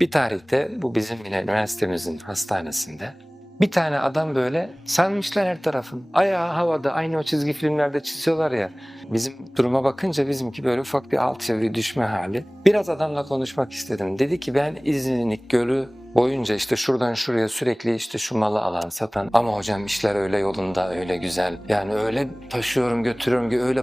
Bir tarihte bu bizim yine üniversitemizin hastanesinde bir tane adam böyle sarmışlar her tarafını. Ayağı havada aynı o çizgi filmlerde çiziyorlar ya. Bizim duruma bakınca bizimki böyle ufak bir alt çeviri düşme hali. Biraz adamla konuşmak istedim. Dedi ki ben İznik Gölü boyunca işte şuradan şuraya sürekli işte şu malı alan satan ama hocam işler öyle yolunda öyle güzel yani öyle taşıyorum götürüyorum ki öyle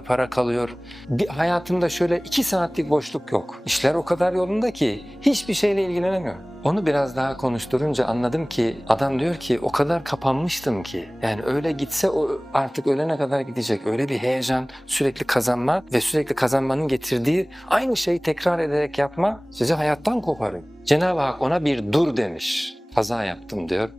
para kalıyor. Bir hayatımda şöyle iki saatlik boşluk yok. İşler o kadar yolunda ki hiçbir şeyle ilgilenemiyorum. Onu biraz daha konuşturunca anladım ki adam diyor ki o kadar kapanmıştım ki yani öyle gitse o artık ölene kadar gidecek. Öyle bir heyecan sürekli kazanma ve sürekli kazanmanın getirdiği aynı şeyi tekrar ederek yapma sizi hayattan koparıyor. Cenab-ı Hak ona bir dur demiş. Kaza yaptım diyor.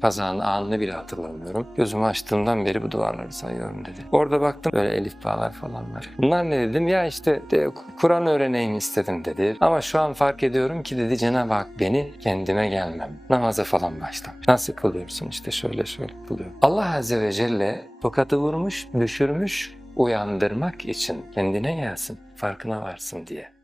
Kazanın anını bile hatırlamıyorum. Gözümü açtığımdan beri bu duvarları sayıyorum dedi. Orada baktım böyle elif bağlar falan var. Bunlar ne dedim? Ya işte de, Kur'an öğreneyim istedim dedi. Ama şu an fark ediyorum ki dedi Cenab-ı Hak beni kendime gelmem. Namaza falan başlamış. Nasıl kılıyorsun işte şöyle şöyle kılıyor. Allah Azze ve Celle tokatı vurmuş, düşürmüş, uyandırmak için kendine gelsin, farkına varsın diye.